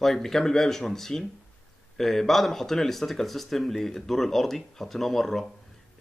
طيب نكمل بقى يا باشمهندسين. آه، بعد ما حطينا ال statical system للدور الأرضي حطيناه مرة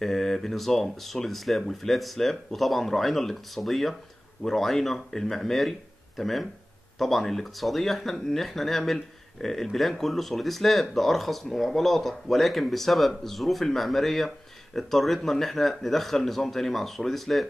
آه، بنظام ال solid slab وال flat slab وطبعا راعينا الاقتصادية وراعينا المعماري تمام؟ طبعا الاقتصادية إحنا إن إحنا نعمل آه، ال plan كله solid slab ده أرخص نوع بلاطه ولكن بسبب الظروف المعمارية اضطريتنا إن إحنا ندخل نظام تاني مع ال solid slab.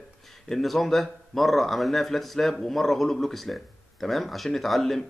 النظام ده مرة عملناه flat slab ومرة hollow block slab تمام؟ عشان نتعلم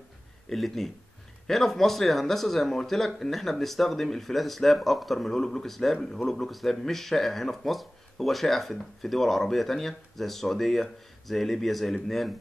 الاثنين هنا في مصر يا هندسة زي ما قلت لك إن إحنا بنستخدم ال flat slab أكتر من ال hollow block slab ال hollow block slab مش شائع هنا في مصر هو شائع في دول عربية تانية زي السعودية زي ليبيا زي لبنان.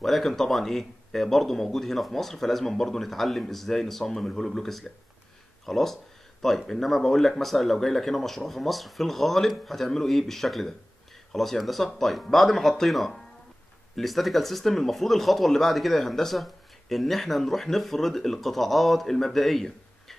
ولكن طبعا إيه آه، برضه موجود هنا في مصر فلازم برضه نتعلم إزاي نصمم ال hollow block slab. خلاص؟ طيب إنما بقول لك مثلا لو جاي لك هنا مشروع في مصر في الغالب هتعمله إيه بالشكل ده. خلاص يا هندسة؟ طيب بعد ما حطينا ال statical system المفروض الخطوة اللي بعد كده يا هندسة إن إحنا نروح نفرض القطاعات المبدئية.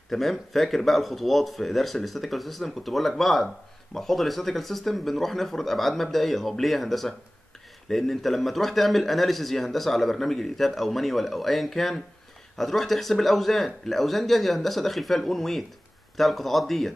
تمام؟ فاكر بقى الخطوات في درس ال statical system كنت بقول لك بعد ما نحط ال statical system بنروح نفرض أبعاد مبدئية. طب ليه يا هندسة؟ لأن أنت لما تروح تعمل analysis يا هندسة على برنامج ال ETABS أو manual أو ايا كان هتروح تحسب الأوزان. الأوزان ديت يا هندسة داخل فيها ال own weight بتاع القطاعات ديت.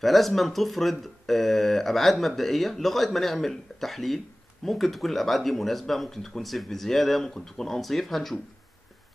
فلازم تفرض آه، أبعاد مبدئية لغاية ما نعمل تحليل. ممكن تكون الأبعاد دي مناسبة ممكن تكون سيف بزيادة ممكن تكون انصيف هنشوف.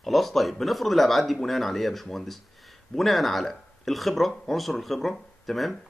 خلاص طيب بنفرض الأبعاد دي بناء على إيه يا باشمهندس؟ بناء على الخبرة عنصر الخبرة تمام؟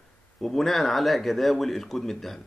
وبناء على جداول الكود مديها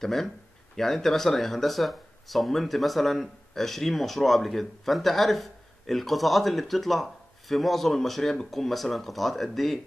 تمام؟ يعني أنت مثلا يا هندسة صممت مثلا 20 مشروع قبل كده فأنت عارف القطاعات اللي بتطلع في معظم المشاريع بتكون مثلا قطاعات قد إيه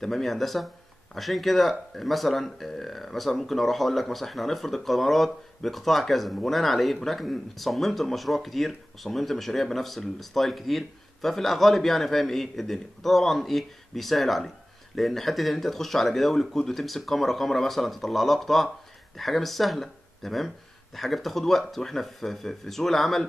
تمام يا هندسة؟ عشان كده مثلا آه، مثلا ممكن أروح أقول لك مثلا إحنا هنفرض الكاميرات بقطاع كذا بناء على إيه؟ بناء صممت المشروع كتير وصممت مشاريع بنفس الستايل كتير ففي الغالب يعني فاهم إيه؟ الدنيا. طبعا إيه؟ بيسهل عليك. لأن حتة إن أنت تخش على جداول الكود وتمسك كاميرا كاميرا مثلا تطلع لها قطاع دي حاجة مش سهلة. تمام؟ دي حاجة بتاخد وقت وإحنا في في, في سوق العمل.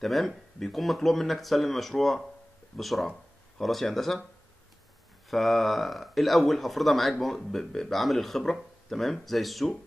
تمام؟ بيكون مطلوب منك تسلم المشروع بسرعة. خلاص يا هندسة؟ فالأول هفرضها معاك بعامل الخبرة تمام؟ زي السوق.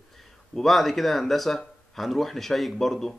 وبعد كده يا هندسة هنروح نشيك برضو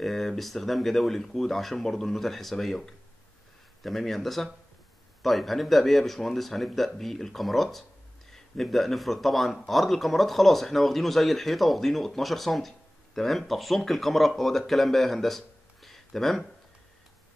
آه، باستخدام جداول الكود عشان برضو النوتة الحسابية وكده. تمام يا هندسة؟ طيب هنبدأ بإيه يا باشمهندس؟ هنبدأ بالكاميرات. نبدأ نفرض طبعا عرض الكاميرات خلاص إحنا واخدينه زي الحيطة واخدينه 12 سم تمام؟ طب سمك الكاميرا هو ده الكلام بقى يا هندسة. تمام؟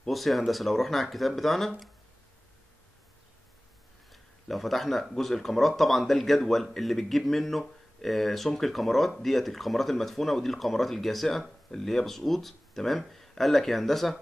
بص يا هندسة لو رحنا على الكتاب بتاعنا لو فتحنا جزء الكاميرات طبعا ده الجدول اللي بتجيب منه آه، سمك الكاميرات. ديت الكاميرات المدفونة ودي الكاميرات الجاسئة اللي هي بسقوط تمام؟ قال لك يا هندسة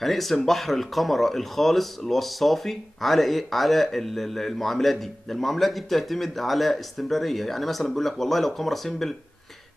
هنقسم بحر الكاميرا الخالص اللي هو الصافي على إيه؟ على ال- ال- المعاملات دي. المعاملات دي بتعتمد على استمرارية. يعني مثلا بيقول لك والله لو كاميرا سيمبل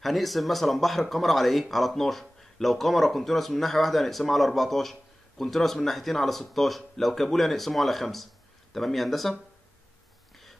هنقسم مثلا بحر الكمرة على إيه؟ على 12 لو كمرة continuous من ناحية واحدة هنقسمها على 14 continuous من ناحيتين على 16 لو كابولي هنقسمه على 5 تمام يا هندسة؟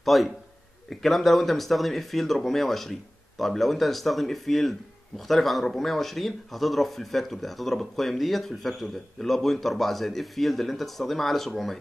طيب الكلام ده لو انت مستخدم F yield 420 طيب لو انت هتستخدم F yield مختلف عن ال 420 هتضرب في ال factor ده هتضرب القيم ديت في ال factor ده اللي هو point 4 زائد F yield اللي انت تستخدمها على 700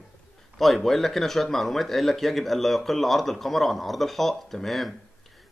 طيب وقايل لك هنا شوية معلومات قايل لك يجب الا يقل عرض الكمرة عن عرض الحائط. تمام.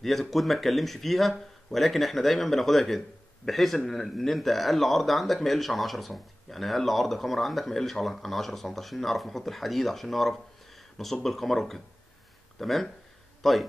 ديت الكود ما اتكلمش فيها ولكن إحنا دايما بناخدها كده بحيث ان إن انت أقل عرض عندك ما يقلش عن 10 سم يعني أقل عرض كاميرا عندك ما يقلش عن 10 سم عشان نعرف نحط الحديد عشان نعرف نصب الكاميرا وكده. تمام؟ طيب.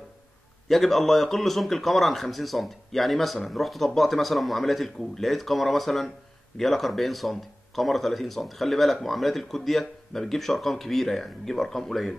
يجب الا يقل سمك الكاميرا عن 50 سم يعني مثلا رحت طبقت مثلا معاملات الكود لقيت كاميرا مثلا جالك 40 سم كاميرا 30 سم خلي بالك معاملات الكود ديت ما بتجيبش أرقام كبيرة يعني بتجيب أرقام قليلة.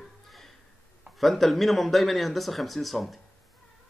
فأنت المينيمم دايما يا هندسة 50 سم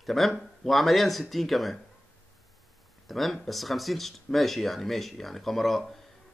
تمام؟ وعمليا 60 كمان. تمام؟ بس 50 ش- ماشي يعني ماشي يعني كاميرا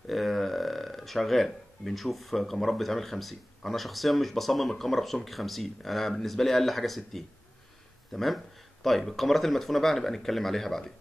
آه، شغال. بنشوف كاميرات بتعمل 50 أنا شخصيا مش بصمم الكاميرا بسمك 50 أنا بالنسبة لي أقل حاجة 60 تمام؟ طيب الكاميرات المدفونة بقى نبقى نتكلم عليها بعدين.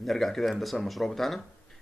نرجع كده هندسة المشروع بتاعنا.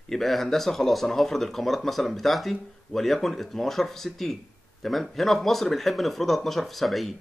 يبقى هندسة خلاص أنا هفرض الكاميرات مثلا بتاعتي وليكن 12 في 60 تمام؟ هنا في مصر بنحب نفرضها 12 في 70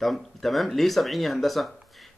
تمام تمام؟ ليه 70 يا هندسة؟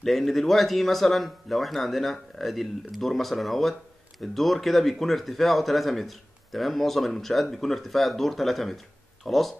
لأن دلوقتي مثلا لو إحنا عندنا أدي الدور مثلا أهوت الدور كده بيكون ارتفاعه 3 متر. تمام؟ معظم المنشآت بيكون ارتفاع الدور 3 متر. خلاص؟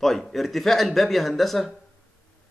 طيب ارتفاع الباب يا هندسة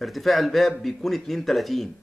ارتفاع الباب بيكون 32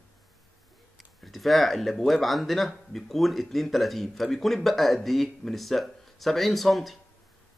ارتفاع الأبواب عندنا بيكون 32 فبيكون اتبقى قد إيه؟ من السقف 70 سم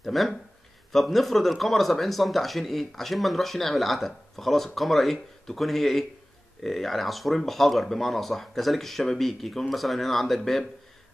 تمام؟ فبنفرض الكاميرا 70 سم عشان إيه؟ عشان ما نروحش نعمل عتب. فخلاص الكاميرا إيه؟ تكون هي إيه؟ إيه يعني عصفورين بحجر بمعنى أصح. كذلك الشبابيك. يكون مثلا هنا عندك باب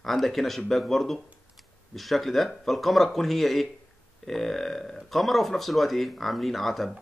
عندك هنا شباك برضو بالشكل ده. فالكاميرا تكون هي إيه؟ كاميرا وفي نفس الوقت إيه؟ عاملين عتب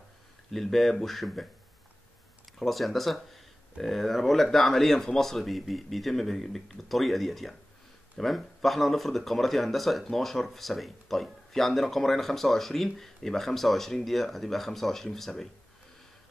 للباب والشباك خلاص يا هندسة. آه، أنا بقول لك ده عمليا في مصر بي بي بيتم بالطريقة ديت يعني. تمام؟ فإحنا هنفرض الكاميرات يا هندسة 12 في 70 طيب في عندنا كاميرا هنا 25 يبقى 25 دي هتبقى 25 في 70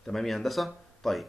تمام يا هندسة؟ طيب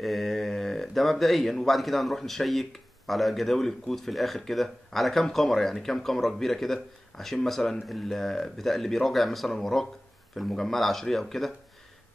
آه، ده مبدئيا وبعد كده هنروح نشيك على جداول الكود في الآخر كده على كام كاميرا يعني كام كاميرا كبيرة كده عشان مثلا ال- بتاع اللي بيراجع مثلا وراك في المجمعه العشرية أو كده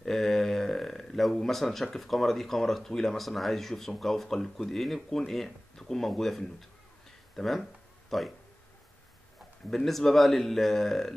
آه، لو مثلا شك في الكاميرا دي كاميرا طويلة مثلا عايز يشوف سمكها وفقا للكود إيه تكون إيه تكون موجودة في ال note تمام؟ طيب. بالنسبة بقى لل...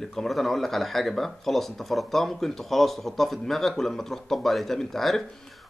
للكمرات أنا أقول لك على حاجة بقى. خلاص أنت فرضتها ممكن انت خلاص تحطها في دماغك ولما تروح تطبق الكتاب أنت عارف.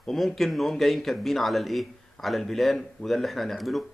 وممكن نقوم جايين كاتبين على الإيه على ال plan وده اللي إحنا هنعمله.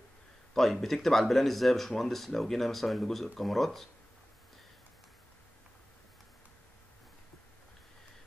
طيب بتكتب على ال plan إزاي يا باشمهندس؟ لو جينا مثلا لجزء الكمرات.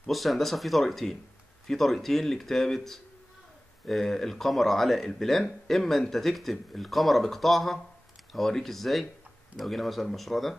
بص يا هندسة في طريقتين. في طريقتين لكتابة آه، الكاميرا على البلان. إما أنت تكتب الكاميرا بقطاعها هوريك إزاي. لو جينا مثلا المشروع ده.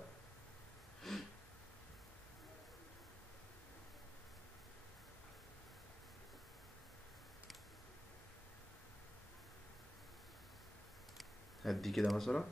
هدي كده مثلا.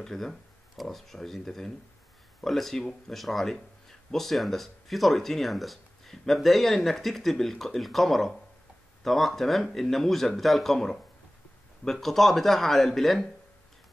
بالشكل ده خلاص مش عايزين ده تاني. ولا سيبه نشرح عليه. بص يا هندسة في طريقتين يا هندسة. مبدئيا إنك تكتب الك- الكاميرا تمام النموذج بتاع الكاميرا بالقطاع بتاعها على البلان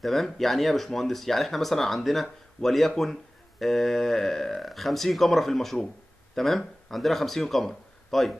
تمام؟ يعني إيه يا باشمهندس؟ يعني إحنا مثلا عندنا وليكن آه، 50 كاميرا في المشروع تمام؟ عندنا 50 كاميرا طيب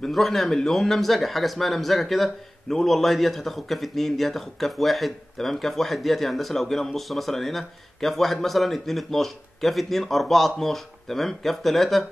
بنروح نعمل لهم نمذجة حاجة اسمها نمذجة كده. نقول والله ديت هتاخد كاف اتنين دي هتاخد كاف واحد تمام؟ كاف واحد ديت يا هندسة لو جينا نبص مثلا هنا كاف واحد مثلا 2 12 كاف اتنين 4 12 تمام؟ كاف 3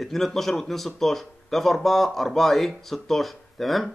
2 12 و2 16 كاف 4 4 إيه؟ 16 تمام؟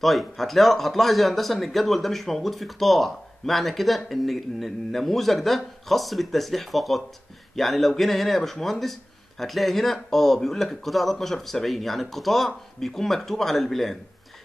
طيب هتلاقي هتلاحظ يا هندسة إن الجدول ده مش موجود في قطاع. معنى كده ان النموذج ده خاص بالتسليح فقط. يعني لو جينا هنا يا باشمهندس هتلاقي هنا آه بيقول لك القطاع ده 12 في 70 يعني القطاع بيكون مكتوب على ال plan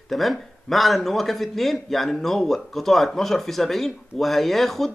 تمام؟ معنى إن هو كاف 2 يعني إن هو قطاع 12 في 70 وهياخد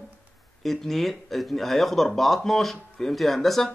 2 هياخد 4 12 فهمت يا هندسة؟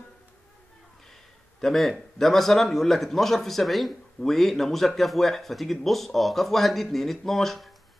تمام. ده مثلا يقول لك 12 في 70 وإيه؟ نموذج كاف واحد. فتيجي تبص آه كاف واحد دي 2 12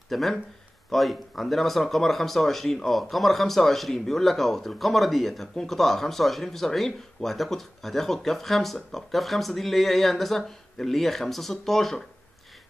تمام؟ طيب عندنا مثلا كاميرا 25 آه كاميرا 25 بيقول لك اهو الكاميرا ديت هتكون قطاعها 25 في 70 وهتاخد هتاخد كاف 5 طب كاف 5 دي اللي هي إيه يا هندسة؟ اللي هي 5 16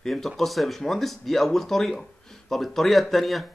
فهمت القصة يا باشمهندس؟ دي أول طريقة. طب الطريقة الثانية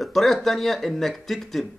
الطريقة الثانية إنك تكتب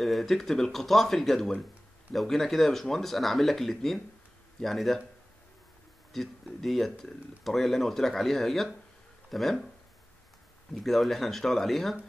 آه، تكتب القطاع في الجدول. لو جينا كده يا باشمهندس أنا عامل لك الاثنين يعني ده. دي- ديت الطريقة اللي أنا قلت لك عليها هي تمام؟ دي كده اللي إحنا هنشتغل عليها.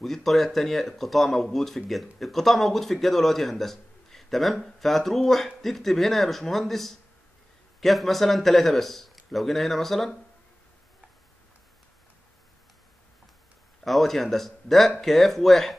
ودي الطريقة الثانية القطاع موجود في الجدول. القطاع موجود في الجدول دلوقتي يا هندسة. تمام؟ فهتروح تكتب هنا يا باشمهندس كاف مثلا ثلاثة بس. لو جينا هنا مثلا اهوت يا هندسة. ده كاف واحد.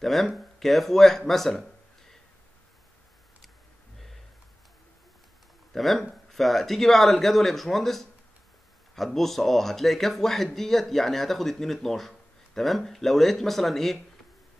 تمام؟ كاف واحد مثلا. تمام؟ فتيجي بقى على الجدول يا باشمهندس. هتبص آه هتلاقي كاف واحد ديت يعني هتاخد 2 12 تمام؟ لو لقيت مثلا إيه؟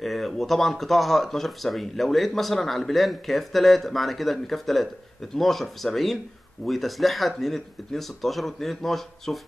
آه وطبعا قطاعها 12 في 70 لو لقيت مثلا على البلان كاف 3 معنى كده إن كاف 3 12 في 70 وتسليحها 2 2 16 و2 12 سفلي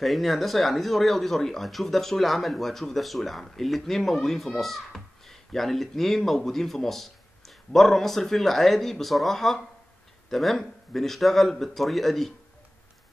فاهمني هندسة؟ يعني دي طريقة ودي طريقة. هتشوف ده في سوق العمل وهتشوف ده في سوق العمل. الاثنين موجودين في مصر. يعني الاثنين موجودين في مصر. بره مصر في العادي بصراحة تمام؟ بنشتغل بالطريقة دي.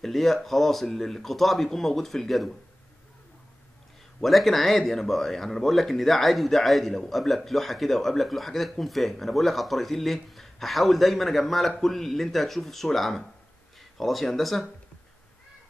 اللي هي خلاص ال- القطاع بيكون موجود في الجدول. ولكن عادي أنا بقى يعني أنا بقول لك إن ده عادي وده عادي. لو قابلك لوحة كده وقابلك لوحة كده تكون فاهم. أنا بقول لك على الطريقتين ليه؟ هحاول دايما أجمع لك كل اللي أنت هتشوفه في سوق العمل. خلاص يا هندسة؟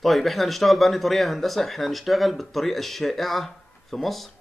طيب إحنا هنشتغل بأنهي طريقة يا هندسة؟ إحنا هنشتغل بالطريقة الشائعة في مصر.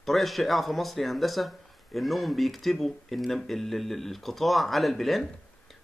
الطريقة الشائعة في مصر يا هندسة إنهم بيكتبوا إن ال- ال- القطاع على البلان.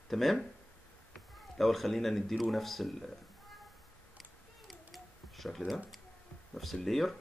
تمام؟ الأول خلينا نديله نفس ال- الشكل ده. نفس ال layer.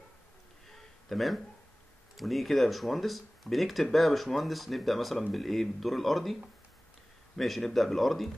تمام؟ ونيجي كده يا باشمهندس. بنكتب بقى يا باشمهندس نبدأ مثلا بالإيه؟ بالدور الأرضي. ماشي نبدأ بالأرضي.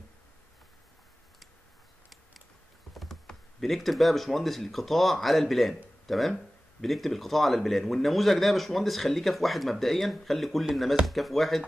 بنكتب بقى يا باشمهندس القطاع على ال plan تمام؟ بنكتب القطاع على ال plan والنموذج ده يا باشمهندس خليه كاف واحد مبدئيا خلي كل النماذج كاف واحد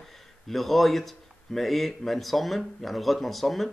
لغاية ما إيه؟ ما نصمم يعني لغاية ما نصمم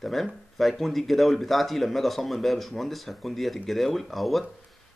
تمام؟ فهيكون دي الجداول بتاعتي لما أجي أصمم بقى يا باشمهندس هتكون ديت الجداول أهوت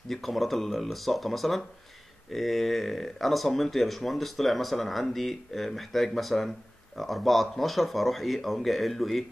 دي الكاميرات ال- الساقطة مثلا. إيه، أنا صممت يا باشمهندس طلع مثلا عندي آه، محتاج مثلا 4 12 فاروح إيه؟ أقوم جاي قايل له إيه؟ آه،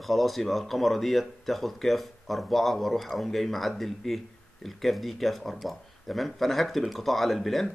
خلاص يبقى الكاميرا ديت تاخد كاف 4 وأروح أقوم جاي معدل إيه؟ الكاف دي كاف 4 تمام؟ فأنا هكتب القطاع على البلان.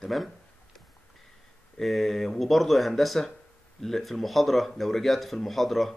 تمام؟ آه، وبرضه يا هندسة ل- في المحاضرة لو رجعت في المحاضرة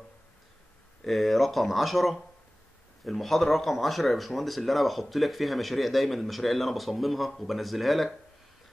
آه، رقم 10 المحاضرة رقم 10 يا باشمهندس اللي أنا بحط لك فيها مشاريع دايما المشاريع اللي أنا بصممها وبنزلها لك.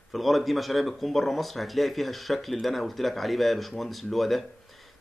في الغالب دي مشاريع بتكون بره مصر هتلاقي فيها الشكل اللي أنا قلت لك عليه بقى يا باشمهندس اللي هو ده.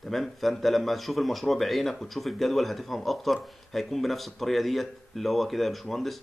تمام؟ فأنت لما تشوف المشروع بعينك وتشوف الجدول هتفهم أكتر هيكون بنفس الطريقة ديت اللي هو كده يا باشمهندس.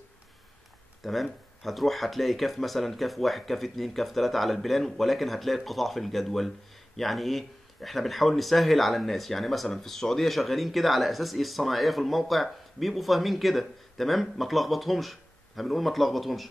تمام؟ هتروح هتلاقي كاف مثلا كاف واحد كاف اتنين كاف تلاتة على البلان ولكن هتلاقي القطاع في الجدول. يعني إيه؟ إحنا بنحاول نسهل على الناس. يعني مثلا في السعودية شغالين كده على أساس إيه؟ الصناعية في الموقع. بيبقوا فاهمين كده. تمام؟ ما تلخبطهمش. إحنا بنقول ما تلخبطهمش.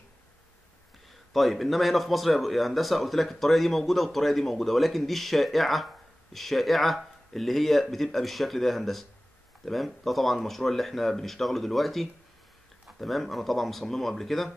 طيب إنما هنا في مصر يا يا هندسة قلت لك الطريقة دي موجودة والطريقة دي موجودة ولكن دي الشائعة الشائعة اللي هي بتبقى بالشكل ده يا هندسة. تمام؟ ده طبعا المشروع اللي إحنا بنشتغله دلوقتي. تمام؟ أنا طبعا مصممه قبل كده.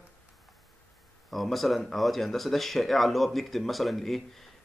أهو مثلا اهوت يا هندسة ده الشائعة اللي هو بنكتب مثلا الإيه؟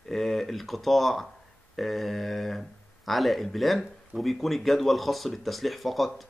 آه القطاع آه على ال plan وبيكون الجدول خاص بالتسليح فقط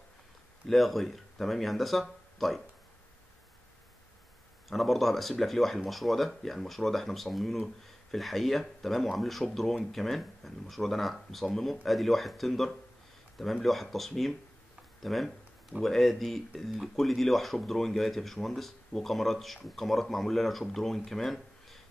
لا غير. تمام يا هندسة؟ طيب. أنا برضه هبقى أسيب لك لوح المشروع ده. يعني المشروع ده إحنا مصممينه في الحقيقة تمام وعاملين shop drawing كمان يعني المشروع ده أنا مصممه. آدي لوح ال tender تمام لوح التصميم تمام وآدي كل دي لوح shop drawing يا باشمهندس وكمرات وكمرات معمول لها shop drawing كمان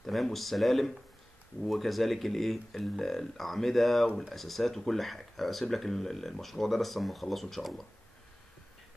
تمام والسلالم وكذلك الإيه ال- الأعمدة والأساسات وكل حاجة. هسيب لك ال- ال- المشروع ده بس لما نخلصه إن شاء الله.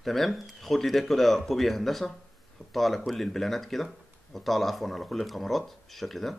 تمام خد لي ده كده copy هندسة حطها على كل ال plan ات كده حطها على عفوا على كل الكمرات بالشكل ده.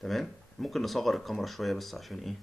تمام؟ ممكن نصغر الكمرة شوية بس عشان إيه؟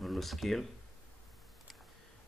نقول له scale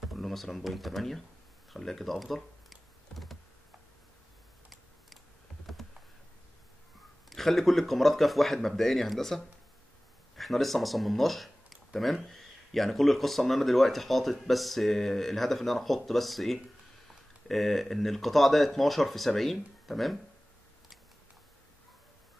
نقول له مثلا point 8 خليها كده أفضل. خلي كل الكمرات كاف واحد مبدئيا يا هندسة. إحنا لسه ما صممناش. تمام؟ يعني كل القصة إن أنا دلوقتي حاطط بس الهدف إن أنا أحط بس إيه؟ آه، إن القطاع ده 12 في 70 تمام؟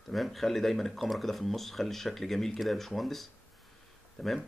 تمام؟ خلي دايما الكمرة كده في النص خلي الشكل جميل كده يا باشمهندس. تمام؟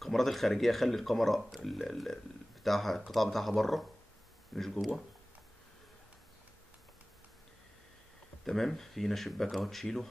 الكاميرات الخارجية خلي الكاميرا ال- ال- ال- بتاعها القطاع بتاعها بره مش جوه. تمام؟ في هنا شباك أهو تشيله.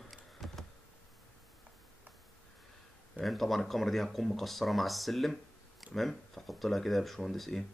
تمام؟ طبعا الكاميرا دي هتكون مكسرة مع السلم. تمام؟ فحط لها كده يا باشمهندس إيه؟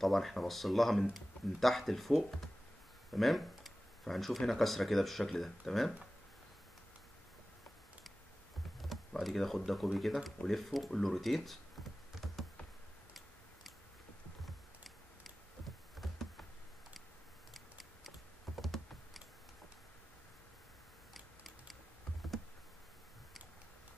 طبعا إحنا بصين لها من من تحت لفوق تمام؟ فهنشوف هنا كسرة كده بالشكل ده تمام؟ بعد كده خد ده copy كده ولفه قول له rotate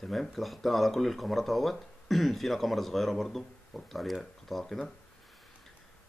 تمام؟ كده حطينا على كل الكاميرات أهوت. فينا كاميرا صغيرة برضو. حط عليها قطاع كده.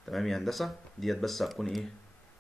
تمام يا هندسة؟ ديت بس هتكون إيه؟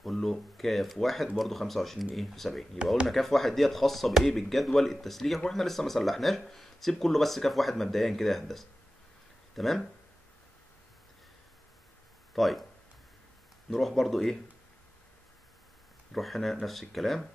قول له كاف واحد وبرده 25 إيه؟ في 70 يبقى قلنا كاف واحد ديت خاصة بإيه؟ بالجدول التسليح وإحنا لسه ما سلحناش. سيب كله بس كاف واحد مبدئيا كده يا هندسة. تمام؟ طيب. نروح برضو إيه؟ نروح هنا نفس الكلام.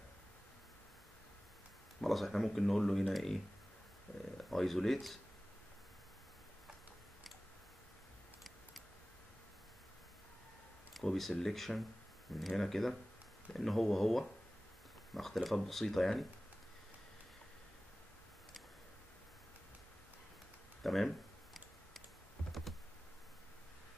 خلاص إحنا ممكن نقول له هنا إيه؟ isolate copy selection من هنا كده لأن هو هو مع اختلافات بسيطة يعني. تمام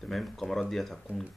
تمام الكاميرات ديت هتكون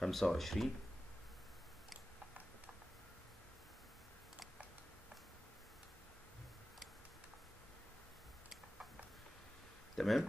خمسة وعشرين. تمام؟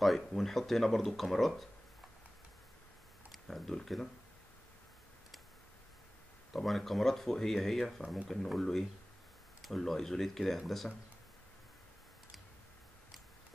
طيب ونحط هنا برضو الكاميرات. دول كده. طبعا الكاميرات فوق هي هي فممكن نقول له إيه؟ نقول له ايزوليت كده يا هندسة.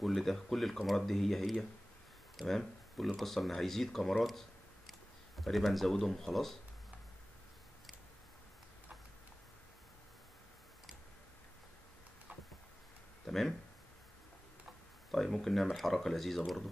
كل ده كل الكاميرات دي هي هي. تمام؟ كل القصة ان هيزيد كاميرات تقريبا نزودهم وخلاص. تمام؟ طيب ممكن نعمل حركة لذيذة برضو.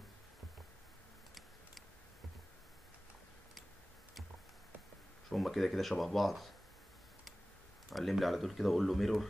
شو هما كده كده شبه بعض. علم لي على دول كده واقول له ميرور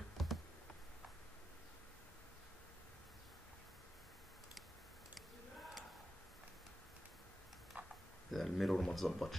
كده الميرور ما تظبطش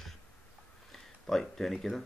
طيب تاني كده.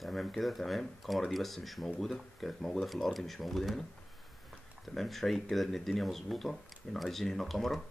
تمام كده تمام. الكاميرا دي بس مش موجودة كانت موجودة في الأرض مش موجودة هنا. تمام شيك كده إن الدنيا مظبوطة هنا عايزين هنا كاميرا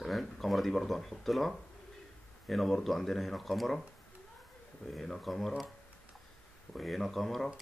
تمام الكاميرا دي برضو هنحط لها. هنا برضو عندنا هنا كاميرا وهنا كاميرا وهنا كاميرا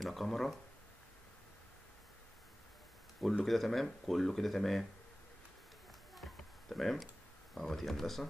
هنا كاميرا كله كده تمام؟ كله كده تمام. تمام؟ اهو دي هندسة.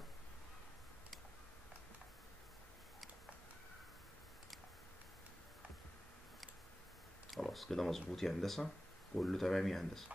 خلاص كده مظبوط يا هندسة. كله تمام يا هندسة.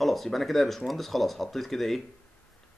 خلاص يبقى أنا كده يا باشمهندس خلاص حطيت كده إيه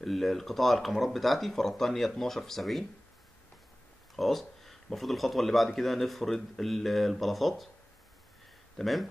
ال- القطاع الكاميرات بتاعتي فرضتها ان هي 12 في 70 خلاص؟ المفروض الخطوة اللي بعد كده نفرد ال- البلاطات. تمام؟